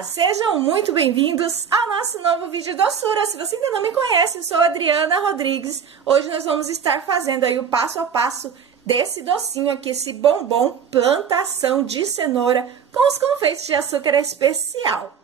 Olá, sejam muito bem-vindos ao nosso novo vídeo doçura. Se você ainda não me conhece, eu sou Adriana Rodrigues. Hoje nós vamos estar fazendo aí o passo a passo desse docinho aqui, esse bombom plantação de cenoura com os confeitos de açúcar especial.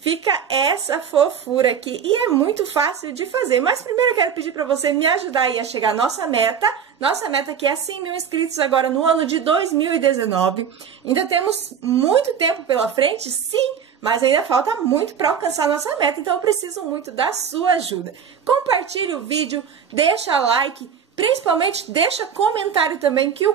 Fica essa fofura aqui e é muito fácil de fazer. Mas primeiro eu quero pedir para você me ajudar aí a chegar à nossa meta. Nossa meta aqui é 100 mil inscritos agora no ano de 2019. Ainda temos muito tempo pela frente, sim, mas ainda falta muito para alcançar nossa meta. Então eu preciso muito da sua ajuda. Compartilhe o vídeo, deixa like Principalmente deixa comentário também, que o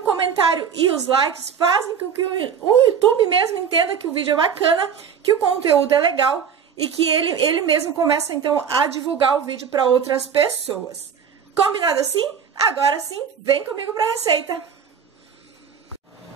comentário e os likes fazem com que o YouTube mesmo entenda que o vídeo é bacana, que o conteúdo é legal e que ele, ele mesmo começa então a divulgar o vídeo para outras pessoas. Combinado assim? Agora sim, vem comigo para a receita.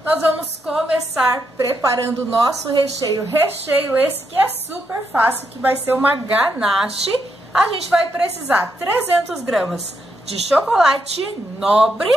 Nós vamos começar preparando o nosso recheio. Recheio esse que é super fácil, que vai ser uma ganache. A gente vai precisar 300 gramas de chocolate nobre,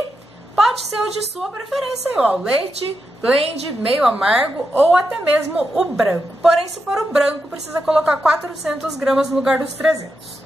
pode ser o de sua preferência, ó, leite, blend, meio amargo ou até mesmo o branco. Porém, se for o branco, precisa colocar 400 gramas no lugar dos 300.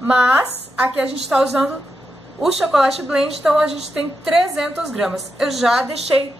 Mas, aqui a gente está usando o chocolate blend, então a gente tem 300 gramas. Eu já deixei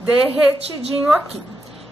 derretidinho aqui.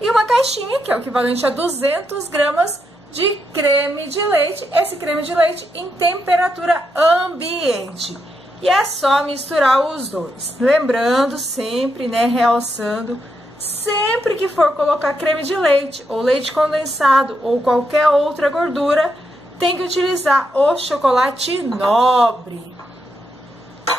E uma caixinha, que é o equivalente a 200 gramas de creme de leite, esse creme de leite em temperatura ambiente. E é só misturar os dois. Lembrando sempre, né, realçando, sempre que for colocar creme de leite ou leite condensado ou qualquer outra gordura, tem que utilizar o chocolate nobre.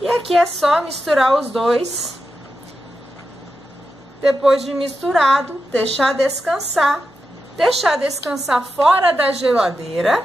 E aqui é só misturar os dois depois de misturado, deixar descansar. Deixar descansar fora da geladeira,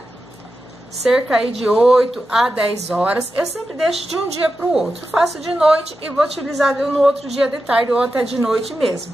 cerca aí de 8 a 10 horas. Eu sempre deixo de um dia para o outro. Faço de noite e vou utilizar no outro dia de tarde ou até de noite mesmo.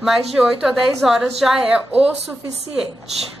Mas de 8 a 10 horas já é o suficiente.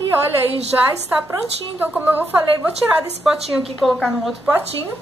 E olha aí, já está prontinho. Então, como eu falei, vou tirar desse potinho aqui colocar num outro potinho.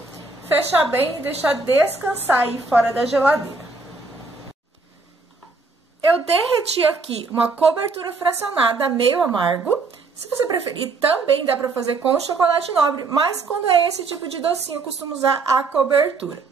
Fechar bem e deixar descansar aí fora da geladeira. Eu derreti aqui uma cobertura fracionada meio amargo. Se você preferir, também dá pra fazer com chocolate nobre, mas quando é esse tipo de docinho, eu costumo usar a cobertura.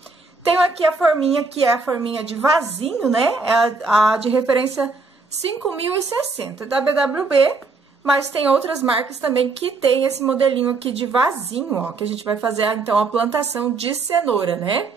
Tenho aqui a forminha, que é a forminha de vasinho, né? É a, a de referência 5060 da BWB mas tem outras marcas também que tem esse modelinho aqui de vasinho, ó, que a gente vai fazer, então, a plantação de cenoura, né?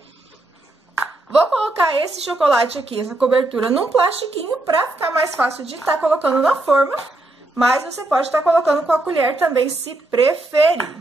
Vou colocar esse chocolate aqui, essa cobertura, num plastiquinho pra ficar mais fácil de estar tá colocando na forma, mas você pode estar tá colocando com a colher também, se preferir.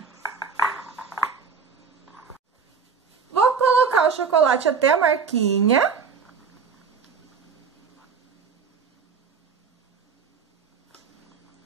Vou colocar o chocolate até a marquinha.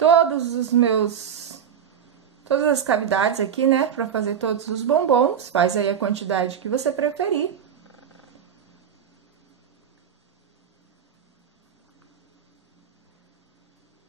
Todos os meus, todas as cavidades aqui, né, para fazer todos os bombons. Faz aí a quantidade que você preferir.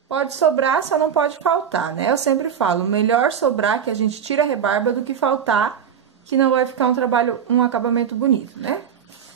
Pode sobrar, só não pode faltar, né? Eu sempre falo, melhor sobrar que a gente tira a rebarba do que faltar, que não vai ficar um trabalho, um acabamento bonito, né?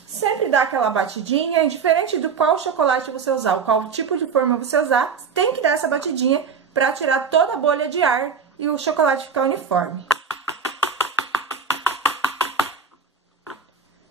Sempre dá aquela batidinha, indiferente do qual chocolate você usar, qual tipo de forma você usar, tem que dar essa batidinha para tirar toda a bolha de ar e o chocolate ficar uniforme.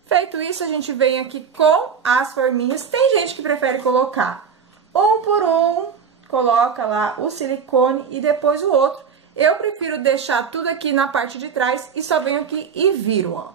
Feito isso, a gente vem aqui com as forminhas. Tem gente que prefere colocar um por um, coloca lá o silicone e depois o outro. Eu prefiro deixar tudo aqui na parte de trás e só venho aqui e viro, ó.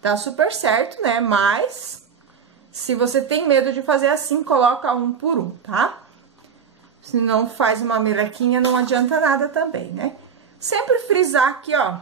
Tá super certo, né? Mas, se você tem medo de fazer assim, coloca um por um, tá? Se não faz uma melequinha, não adianta nada também, né? Sempre frisar aqui, ó,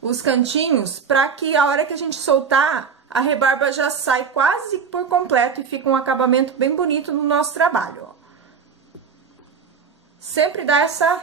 os cantinhos, pra que a hora que a gente soltar, a rebarba já sai quase por completo e fica um acabamento bem bonito no nosso trabalho, ó. Sempre dá essa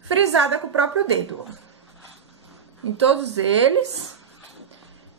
frisada com o próprio dedo, ó. Em todos eles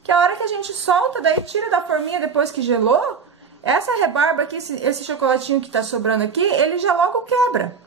que a hora que a gente solta, daí tira da forminha depois que gelou, essa rebarba aqui, esse, esse chocolatinho que tá sobrando aqui, ele já logo quebra.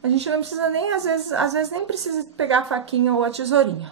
A gente não precisa nem, às vezes, às vezes nem precisa pegar a faquinha ou a tesourinha.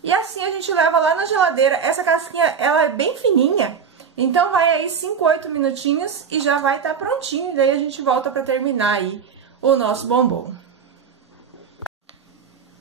E assim a gente leva lá na geladeira. Essa casquinha, ela é bem fininha. Então, vai aí 5, 8 minutinhos e já vai estar tá prontinho. E daí a gente volta para terminar aí o nosso bombom.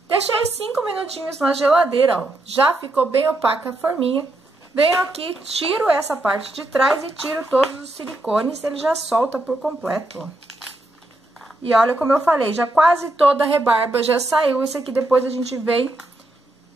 Deixei 5 minutinhos na geladeira, ó. Já ficou bem opaca a forminha. Venho aqui, tiro essa parte de trás e tiro todos os silicones. Ele já solta por completo, ó. E olha como eu falei, já quase toda a rebarba já saiu. Esse aqui depois a gente vem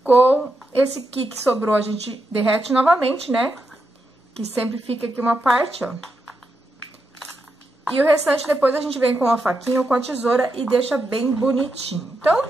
com esse aqui que sobrou, a gente derrete novamente, né? Que sempre fica aqui uma parte, ó. E o restante depois a gente vem com a faquinha ou com a tesoura e deixa bem bonitinho. Então,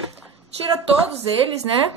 tira todos eles, né?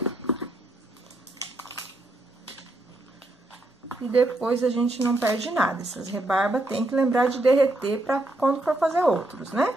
E depois a gente não perde nada. Essas rebarbas tem que lembrar de derreter pra quando for fazer outros, né?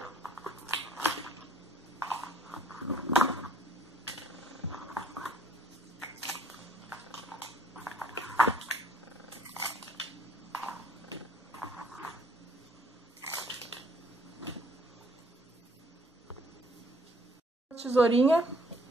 tesourinha,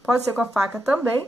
pode ser com a faca também.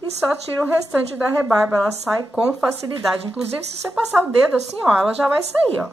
E só tira o restante da rebarba, ela sai com facilidade. Inclusive, se você passar o dedo assim, ó, ela já vai sair, ó.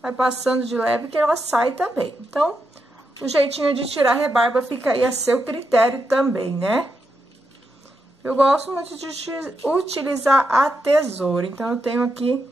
Vai passando de leve que ela sai também. Então, o jeitinho de tirar a rebarba fica aí a seu critério também, né? Eu gosto muito de utilizar a tesoura, então eu tenho aqui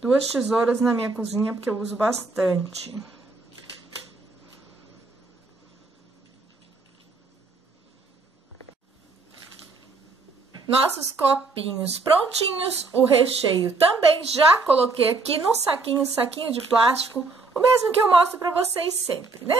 duas tesouras na minha cozinha, porque eu uso bastante. Nossos copinhos prontinhos, o recheio também já coloquei aqui no saquinho, saquinho de plástico, o mesmo que eu mostro pra vocês sempre, né?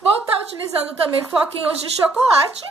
Vou estar tá utilizando também floquinhos de chocolate,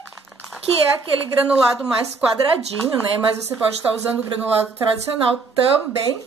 que é aquele granulado mais quadradinho, né? Mas você pode estar tá usando o granulado tradicional também.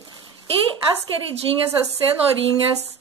E as queridinhas, as cenourinhas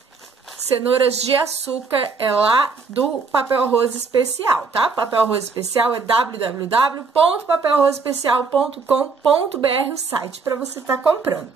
cenouras de açúcar é lá do Papel Arroz Especial, tá? Papel Arroz Especial é www.papelarrozespecial.com.br o site para você estar tá comprando.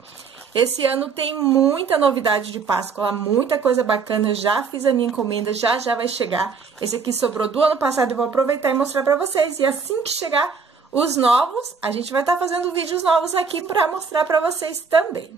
Esse ano tem muita novidade de Páscoa, muita coisa bacana. Já fiz a minha encomenda, já já vai chegar. Esse aqui sobrou do ano passado, eu vou aproveitar e mostrar para vocês. E assim que chegar os novos, a gente vai estar tá fazendo vídeos novos aqui para mostrar para vocês também.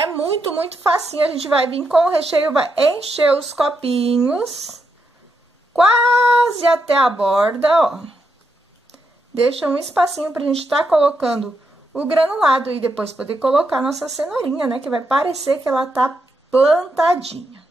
É muito, muito facinho. A gente vai vir com o recheio, vai encher os copinhos quase até a borda, ó. Deixa um espacinho pra gente estar tá colocando o granulado e depois poder colocar nossa cenourinha, né? Que vai parecer que ela tá plantadinha.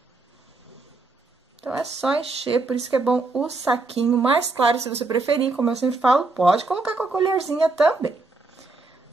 Então, é só encher, por isso que é bom o saquinho mais claro, se você preferir, como eu sempre falo, pode colocar com a colherzinha também.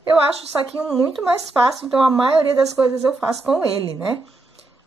Eu acho o saquinho muito mais fácil, então a maioria das coisas eu faço com ele, né?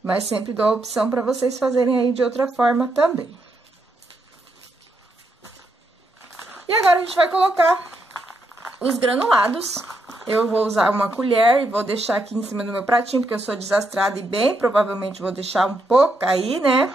Mas sempre dou a opção para vocês fazerem aí de outra forma também. E agora a gente vai colocar os granulados. Eu vou usar uma colher e vou deixar aqui em cima do meu pratinho, porque eu sou desastrada e bem provavelmente vou deixar um pouco aí, né?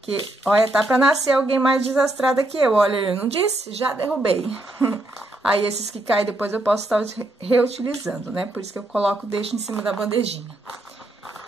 Que, olha, tá pra nascer alguém mais desastrada que eu. Olha, eu não disse? Já derrubei. Aí, esses que caem depois eu posso estar reutilizando, né? Por isso que eu coloco, deixo em cima da bandejinha.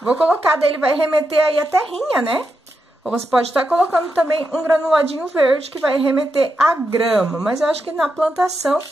Vou colocar, daí ele vai remeter aí a terrinha, né? Ou você pode estar colocando também um granuladinho verde que vai remeter a grama. Mas eu acho que na plantação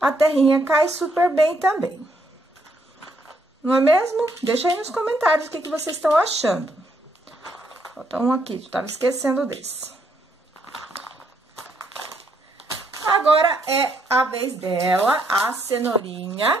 a terrinha cai super bem também. Não é mesmo? Deixa aí nos comentários o que, que vocês estão achando. Falta um aqui, estava esquecendo desse. Agora é a vez dela, a cenourinha.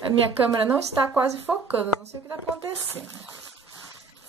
A minha câmera não está quase focando, não sei o que está acontecendo.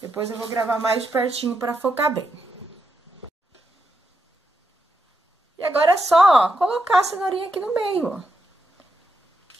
Depois eu vou gravar mais de pertinho para focar bem. E agora é só, ó, colocar a cenourinha aqui no meio, ó.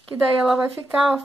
Que daí ela vai ficar, ó,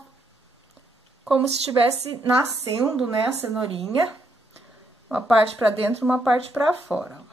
como se estivesse nascendo, né, a cenourinha. Uma parte para dentro, uma parte para fora, ó.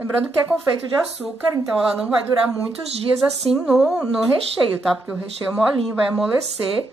Lembrando que é confeito de açúcar, então ela não vai durar muitos dias assim no, no recheio, tá? Porque o recheio molinho vai amolecer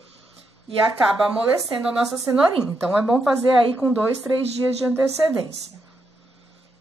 e acaba amolecendo a nossa cenourinha. Então, é bom fazer aí com dois, três dias de antecedência.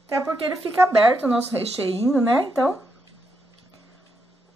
Até porque ele fica aberto o nosso recheinho, né? Então,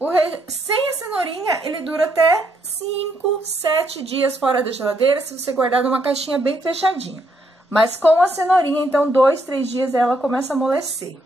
re... sem a cenourinha, ele dura até 5, 7 dias fora da geladeira, se você guardar numa caixinha bem fechadinha. Mas com a cenourinha, então, dois, três dias ela começa a amolecer.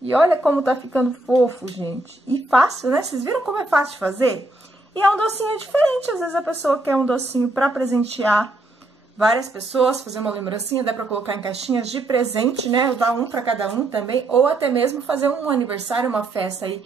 E olha como tá ficando fofo, gente. E fácil, né? Vocês viram como é fácil de fazer? E é um docinho diferente. Às vezes a pessoa quer um docinho para presentear várias pessoas, fazer uma lembrancinha, dá para colocar em caixinhas de presente, né? Dar um para cada um também, ou até mesmo fazer um aniversário, uma festa aí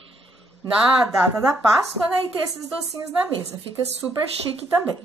na data da Páscoa, né? E ter esses docinhos na mesa. Fica super chique também.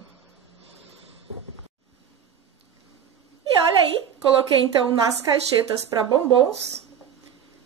E olha aí, coloquei então nas caixetas para bombons.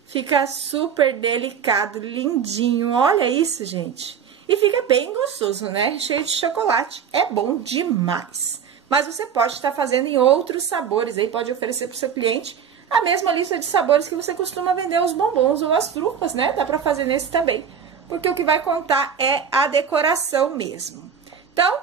Fica super delicado, lindinho. Olha isso, gente. E fica bem gostoso, né? Cheio de chocolate. É bom demais. Mas você pode estar fazendo em outros sabores aí, pode oferecer para o seu cliente a mesma lista de sabores que você costuma vender os bombons ou as trufas, né? Dá para fazer nesse também. Porque o que vai contar é a decoração mesmo. Então,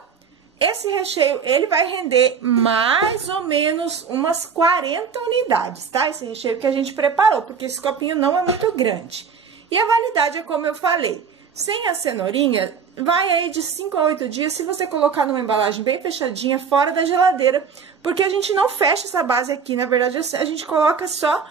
esse recheio, ele vai render mais ou menos umas 40 unidades, tá? Esse recheio que a gente preparou, porque esse copinho não é muito grande. E a validade é como eu falei, sem a cenourinha, vai aí de 5 a 8 dias se você colocar numa embalagem bem fechadinha, fora da geladeira, porque a gente não fecha essa base aqui, na verdade a gente coloca só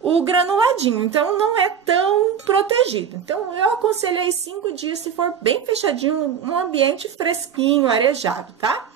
o granuladinho, então não é tão protegido. Então eu aconselho aí 5 dias se for bem fechadinho, um ambiente fresquinho, arejado, tá?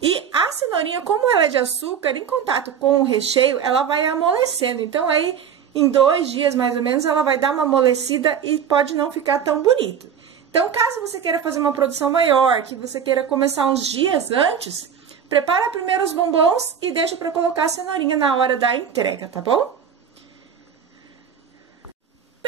E a cenourinha, como ela é de açúcar, em contato com o recheio, ela vai amolecendo. Então aí em dois dias mais ou menos, ela vai dar uma amolecida e pode não ficar tão bonito. Então, caso você queira fazer uma produção maior, que você queira começar uns dias antes, prepara primeiro os bombons e deixa para colocar a cenourinha na hora da entrega, tá bom?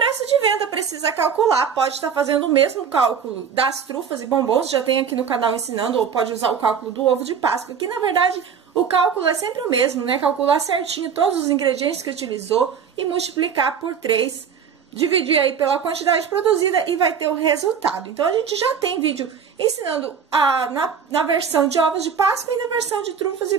Preço de venda precisa calcular, pode estar fazendo o mesmo cálculo das trufas e bombons, já tem aqui no canal ensinando, ou pode usar o cálculo do ovo de Páscoa, que na verdade o cálculo é sempre o mesmo, né? Calcular certinho todos os ingredientes que utilizou e multiplicar por 3, dividir aí pela quantidade produzida e vai ter o resultado. Então, a gente já tem vídeo ensinando a, na, na versão de ovos de Páscoa e na versão de trufas e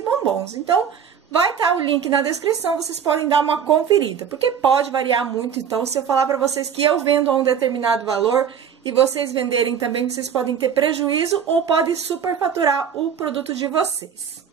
bombons. Então, vai estar o link na descrição, vocês podem dar uma conferida, porque pode variar muito. Então, se eu falar para vocês que eu vendo a um determinado valor e vocês venderem também, vocês podem ter prejuízo ou podem superfaturar o produto de vocês.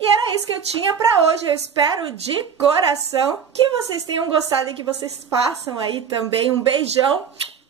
E era isso que eu tinha para hoje. Eu espero de coração que vocês tenham gostado e que vocês façam aí também um beijão.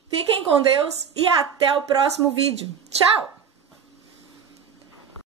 Fiquem com Deus e até o próximo vídeo. Tchau!